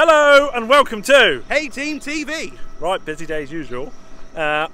Hello and welcome to Hay Team TV! right busy day as usual. Uh,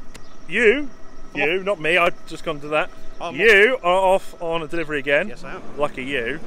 you, you, not me. I've just gone to that. I'm you are off on a delivery again. Yes, I am. Lucky you.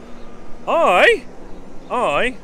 I, I,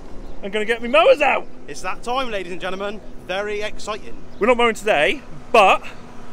am going to get my mowers out. It's that time, ladies and gentlemen. Very exciting. We're not mowing today, but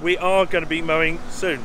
we are going to be mowing soon.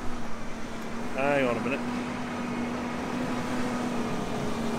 Hang on a minute.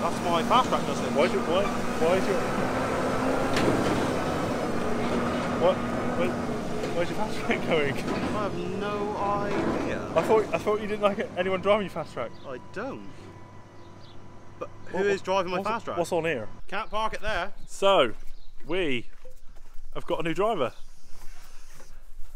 That's my Fastrac, doesn't it? Why is your why, why is your what? Where, where's your Fastrac going? I have no idea. I thought I thought you didn't like anyone driving your Fastrac. I don't. But who What- is driving my Fastrac? What's on here? Can't park it there. So, we have got a new driver.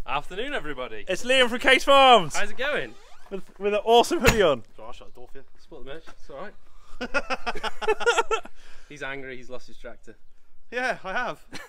Afternoon, everybody. It's Liam from Case Farms How's it going? with, with an awesome hoodie on. Sorry, I shut the door for you. Spot the merch. It's all right. he's angry. He's lost his tractor. Yeah, I have.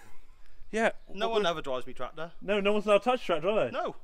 Yeah. No one ever drives me tractor. No, no one's allowed to touch tractor, are they? No.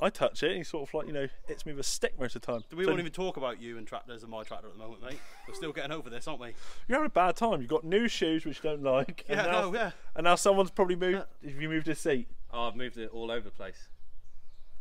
I touch it. and He sort of like you know hits me with a stick most of the time. We So won't even talk about you and tractors and my tractor at the moment, mate. We're still getting over this, aren't we? You're having a bad time. You've got new shoes which you don't like. Yeah, and now, no, yeah. And now someone's probably moved. If you moved his seat. Oh, I've moved it all over the place.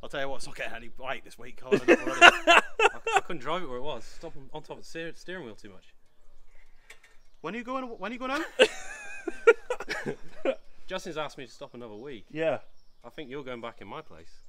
I'll tell you what, it's not getting any bite this week. Hard. I, I couldn't drive it where it was. Stop on on top of the steering wheel too much. when are you going? When are you going out? Justin's asked me to stop another week. Yeah. I think you're going back in my place.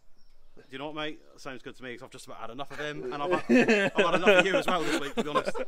Do you know what, mate? Sounds good to me because I've just about had enough of him, and I've had, I've had enough of you as well this week, to be honest.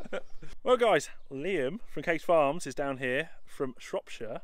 Well, guys, Liam from Case Farms is down here from Shropshire,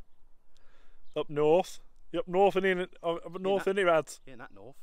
up north. Up north and in uh, up north in lads. He in that north.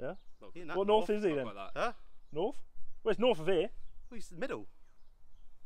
Yeah. He that What north is he then? about. Huh? North? Where's north of here? Well, he's the middle.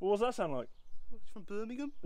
What does that sound like? He's from Birmingham.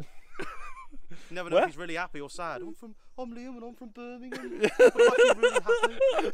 you never know Where? if he's really happy or sad. I'm from, I'm Liam and I'm from Birmingham. I'm really happy.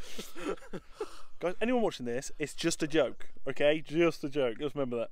Guys, anyone watching this, it's just a joke, okay? Just a joke. Just remember that.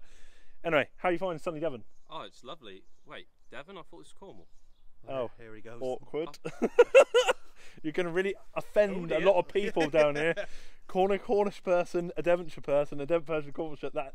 Anyway, how are you finding sunny Devon? Oh, it's lovely. Wait, Devon? I thought it was Cornwall. Oh, Here he goes. awkward. Oh. You're going to really offend Oh a lot of people down here. Corner Cornish person, a Devonshire person, a Devon person, Cornwallshire. That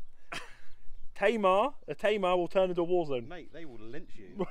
Tamar, a Tamar will turn into a war zone. Mate, they will lynch you.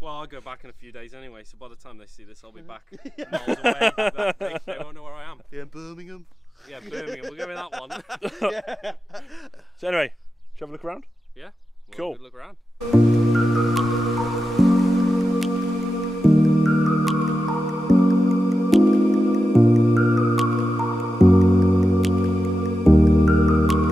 Well, I'll go back in a few days anyway, so by the time they see this, I'll be mm-hmm. back miles away.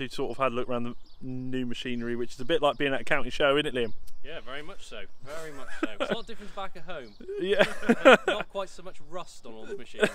We've sort of had a look around the new machinery, which is a bit like being at a county show, isn't it, Liam? Yeah, very much so. Very much so. It's a lot different back at home. Yeah. Not quite so much rust on all the machines.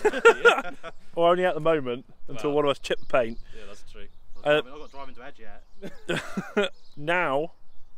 yeah, or only at the moment until Well. one of us chip the paint. Yeah, that's true. I Uh, not got driving to edge yet. Now,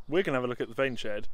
we're going to have a look at the paint shed,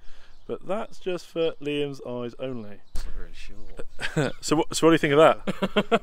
but that's just for Liam's eyes only. Not really sure. So, what, so what do you think of that?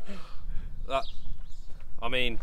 That, I mean,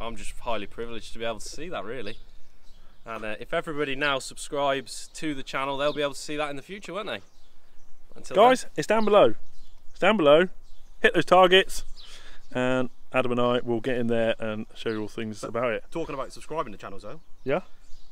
I'm just highly privileged to be able to see that, really. And uh, if everybody now subscribes to the channel, they'll be able to see that in the future, won't they? Until then- Guys, it's down below. It's down below. Hit those targets, and Adam and I will get in there and show you all things about it. Talking about subscribing to channels, though. Yeah?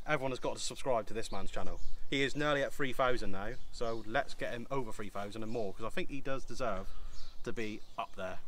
Everyone has got to subscribe to this man's channel. He is nearly at 3,000 now, so let's get him over 3,000 and more, because I think he does deserve to be up there.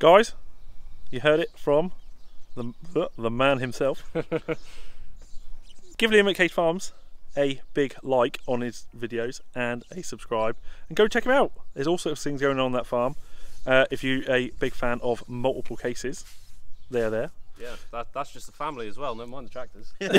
Guys, you heard it from the, the, the man himself. Give Liam at Case Farms a big like on his videos and a subscribe and go check him out. There's all sorts of things going on on that farm. Uh, if you're a big fan of multiple cases, they're there. Yeah, that, that's just the family as well. Never mind the tractors. yeah,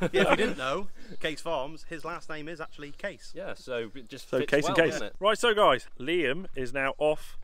if you didn't know, Case Farms, his last name is actually Case. Yeah, so it just So fits case well, in case. doesn't it? Right, so guys, Liam is now off,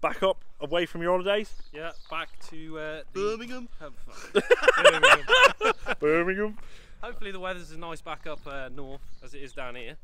back up, away from your holidays. Yeah, back to uh, the, Birmingham. Birmingham. Birmingham. Hopefully the weather's as nice back up uh, north as it is down here.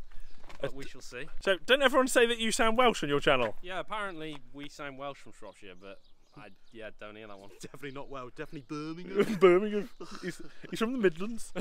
But we shall see. So don't everyone say that you sound Welsh on your channel. Yeah, apparently we sound Welsh from Shropshire, but I yeah don't hear that one. Definitely not well, definitely Birmingham. Birmingham. He's, he's from the Midlands.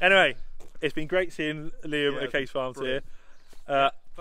anyway, it's been great seeing Liam Yeah, at Case Farms brilliant. here.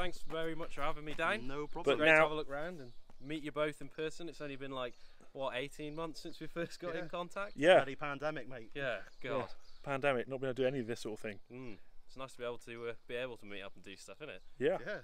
Thanks very much for having me down. no problem. But great now- to have a look round and meet you both in person. It's only been like what 18 months since we first got Yeah. in contact. yeah, Bloody pandemic, mate. Yeah, God. pandemic, not being able to do any of this sort of thing. Mm. It's nice to be able to uh, be able to meet up and do stuff, isn't it? Yeah. Yeah.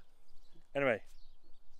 Anyway,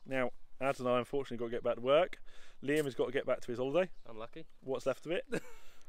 now Ads and I unfortunately got to get back to work. Liam has got to get back to his holiday. Unlucky. What's left of it? I'm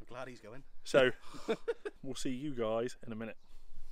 glad he's going. So we'll see you guys in a minute.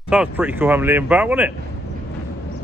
That was pretty cool having Liam back, wasn't it?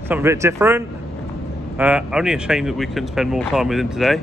Something a bit different. Uh, only a shame that we couldn't spend more time with him today,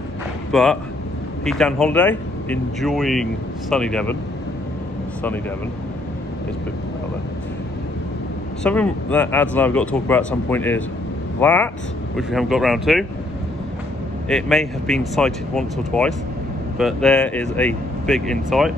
but he's down holiday, enjoying sunny Devon. Sunny Devon. It's out there. Something that Ads and I have got to talk about at some point is that, which we haven't got round to. It may have been sighted once or twice, but there is a big insight.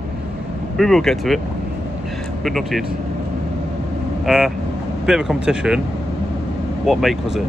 We will get to it, but not yet. Uh, bit of a competition. What make was it?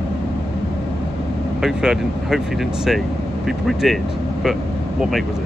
Hopefully I didn't. Hopefully didn't see. We probably did, but what make was it?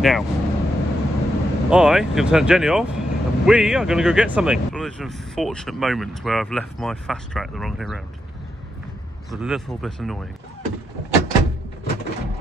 Now, I'm going to turn Jenny off, and we are going to go get something. One of those unfortunate moments where I've left my Fastrac the wrong way around. It's a little bit annoying.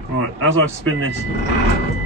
Right, as I spin this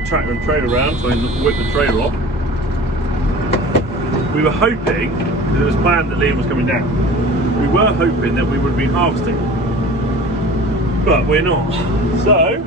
tractor and trailer around, so I whip the trailer off. We were hoping, because it was planned that Liam was coming down, we were hoping that we would be harvesting. But we're not. So,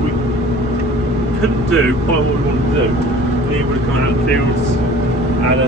we couldn't do quite what we wanted to do. Liam would have come out of the fields and uh,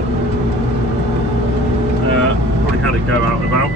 uh, probably had a go out and about.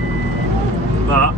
But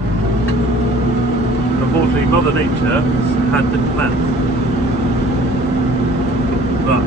unfortunately Mother Nature had the plans. But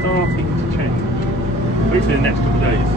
starting Hopefully in the next couple of days.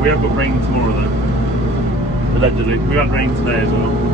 We have got rain tomorrow though. Allegedly. We've had rain today as well.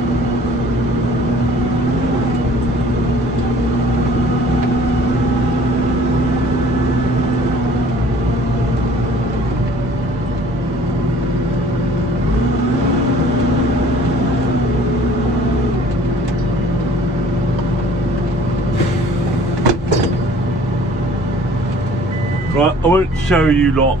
Right, I won't show you lot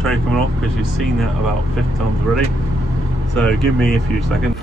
tray coming off because you've seen that about 50 times already. So give me a few seconds.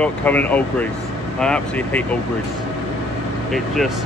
Got covered in old grease. I absolutely hate old grease. It just,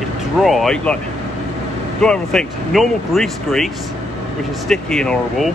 it's dry, like, don't ever think, normal grease grease, which is sticky and horrible,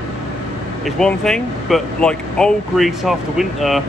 is one thing, but like old grease after winter,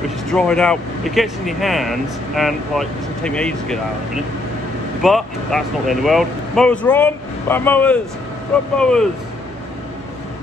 which is dried out. It gets in your hands and like it's gonna take me ages to get out in a minute. But that's not the end of the world. Mowers are on! Front mowers! Front mowers!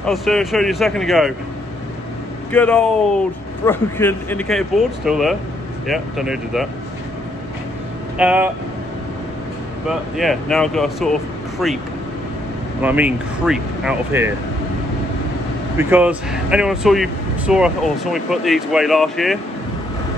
I was showing you a second ago. Good old broken indicator board still there. Yeah, don't know who did that. Uh, but yeah, now I've got to sort of creep, and I mean creep out of here. Because anyone saw you saw or saw me put these away last year,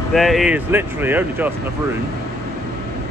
there is literally only just enough room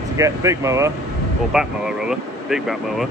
to get the big mower, or bat mower rather, big bat mower,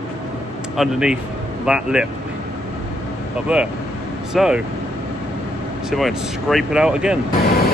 underneath that lip up there. So, see if I can scrape it out again.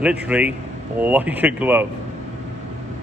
Literally like a glove.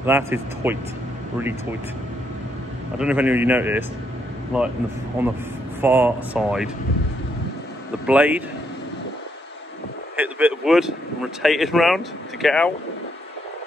That is tight, really tight. I don't know if any of you noticed, like the, on the far side, the blade hit the bit of wood and rotated round to get out.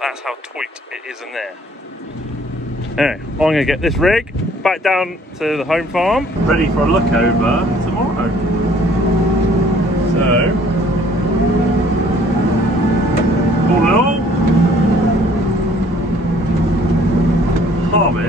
That's how tight it is in there. Anyway, I'm to get this rig back down to the home farm, ready for a look over tomorrow. So, all in all,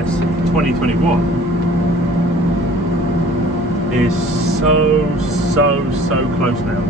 harvest 2021 is so, so, so close now.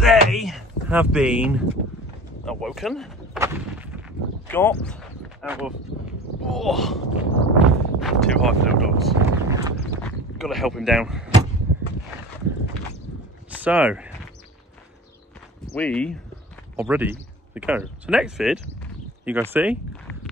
They have been awoken, got out of, oh, too high for little dogs. Got to help him down. So, we are ready to go. So next vid, you guys see,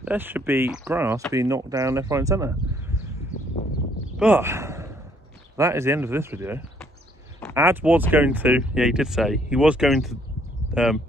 there should be grass being knocked down left, right and centre. But that is the end of this video. Ad was going to, yeah he did say, he was going to um,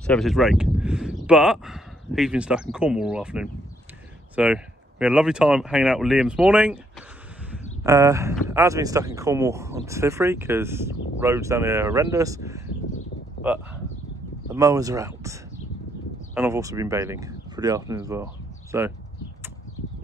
service his rake, but he's been stuck in Cornwall all afternoon. So we had a lovely time hanging out with Liam this morning. Uh, Ad's been stuck in Cornwall on delivery because roads down here are horrendous, but the mowers are out and I've also been bathing for the afternoon as well. So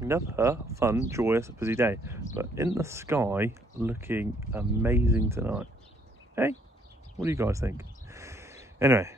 another fun, joyous, busy day. But in the sky, looking amazing tonight. Hey, what do you guys think? Anyway,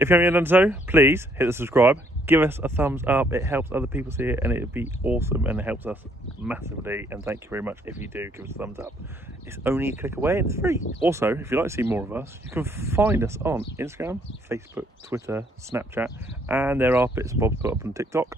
if you haven't yet done so, please hit the subscribe. Give us a thumbs up. It helps other people see it and it would be awesome and it helps us massively. And thank you very much if you do give us a thumbs up. It's only a click away and it's free. Also, if you'd like to see more of us, you can find us on Instagram, Facebook, Twitter, Snapchat, and there are bits and bobs put up on TikTok.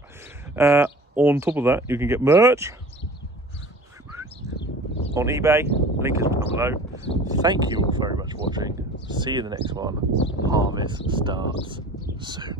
Uh, on top of that, you can get merch on eBay. Link is down below. Thank you all very much for watching. See you in the next one. Harvest starts soon.